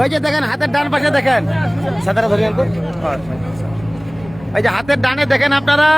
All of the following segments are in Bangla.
ওই যে দেখেন হাতের ডান পাশে দেখেন। সাদারা এই যে হাতের ডানে দেখেন আপনারা?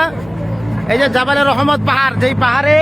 এই যে জাবালে রহমত পাহাড় যেই পাহাড়ে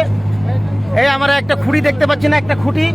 এই আমরা একটা খুঁটি দেখতে পাচ্ছি না একটা খুঁটি?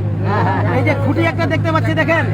এই যে খুঁটি একটা দেখতে পাচ্ছি দেখেন?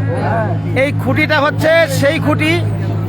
এই খুঁটিটা হচ্ছে সেই খুঁটি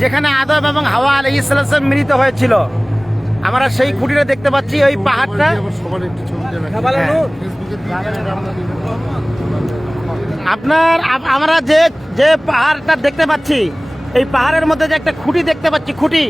যেখানে আদম এবং হাওয়া আলী ইসলাম মিলিত হয়েছিল। আমরা সেই খুঁটিটা দেখতে পাচ্ছি ওই পাহাড়টা সবার একটু ছবিটা রাখি হ্যাঁ। ফেসবুকে দিয়ে আমরা দিব। আপনার আমরা যে যে পাহাড়টা দেখতে পাচ্ছি, এই পাহাড়ের মধ্যে যে একটা খুঁটি দেখতে পাচ্ছি, খুঁটি,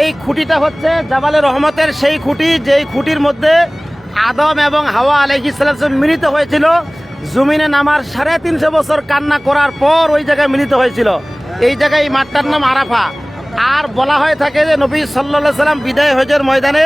এই খুঁটিটা হচ্ছে জাবালে রহমতের সেই খুঁটি, যেই খুঁটির মধ্যে আদম এবং হাওয়া আলহিসাম মিলিত হয়েছিল। জমিনে নামার সাড়ে তিনশো বছর কান্না করার পর ওই জায়গায় মিলিত হয়েছিল। এই জায়গায় এই মাঠটার নাম আরাফা। আর বলা হয়ে থাকে যে নবী সাল্লা সাল্লাম বিদায় হজের ময়দানে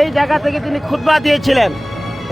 এই জায়গা থেকে তিনি খুতবা দিয়েছিলেন।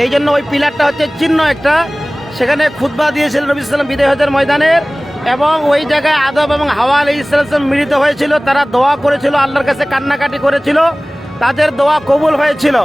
এই জন্য ওই পিলারটা হচ্ছে চিহ্ন একটা। সেখানে খুতবা দিয়েছিলেন নবী সাল্লাম বিদায় হজের ময়দানের এবং ওই জায়গায় আদব এবং হাওয়া আলী ইসলাম মিলিত হয়েছিল। তারা দোয়া করেছিল, আল্লাহর কাছে কান্নাকাটি করেছিল। তাদের দোয়া কবুল হয়েছিল।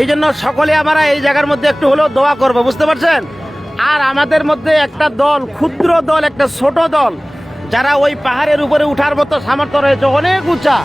এই জন্য সকলে আমরা এই জায়গার মধ্যে একটু হলেও দোয়া করব, বুঝতে পারছেন? আর আমাদের মধ্যে একটা দল, ক্ষুদ্র দল, একটা ছোট দল, যারা ওই পাহাড়ের উপরে উঠার মতো সামর্থ্য রয়েছে, অনেক উঁচা।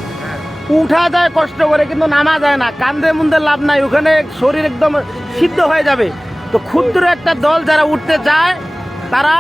উঠা যায় কষ্ট করে, কিন্তু নামা যায় না। কান্দে মুন্দে লাভ নাই, ওখানে শরীর একদম সিদ্ধ হয়ে যাবে। তো ক্ষুদ্র একটা দল যারা উঠতে চায় তারা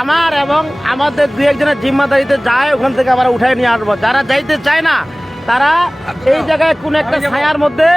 আমার এবং আমাদের দু একজনের জিম্মাদারিতে যায় ওখান থেকে আমরা উঠাই নিয়ে আসব। যারা যাইতে চায় না তারা এই জায়গায় কোন একটা ছায়ার মধ্যে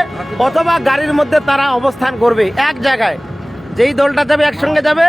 অথবা গাড়ির মধ্যে তারা অবস্থান করবে। এক জায়গায়। যেই দলটা যাবে একসঙ্গে যাবে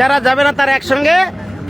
যারা যাবে না তারা একসঙ্গে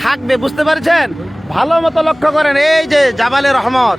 থাকবে। বুঝতে পারছেন? ভালো মতো লক্ষ্য করেন। এই যে জাবালে রহমত।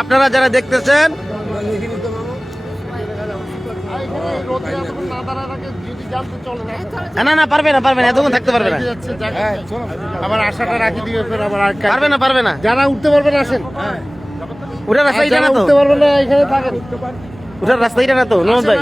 আপনারা যারা দেখতেছেন না দাঁড়ার আগে যদি জানতে চলে না। না না পারবে না পারবে না এতক্ষণ থাকতে পারবে না। জায়গা- আবার আশাটা রাখি দিবে ফের আবার পারবে না পারবে না। যারা উঠতে আসেন। উঠার রাস্তা আর এটা যারা না তো? উঠতে পারবেন না এখানে থাকেন। উঠার রাস্তা এটা না তো? ভাই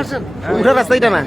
উঠার রাস্তা এটা না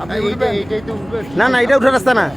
আপনি এইটা- এইটাই তো উঠবেন। না না এটা উঠার রাস্তা না।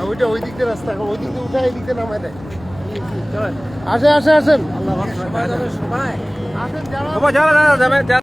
ওইটা ওই দিক দিয়ে রাস্তা। ওই দিক দিয়ে উঠে এই দিক দিয়ে নামায় দেয়। আসে আসে আসেন আসেন। যারা যাবে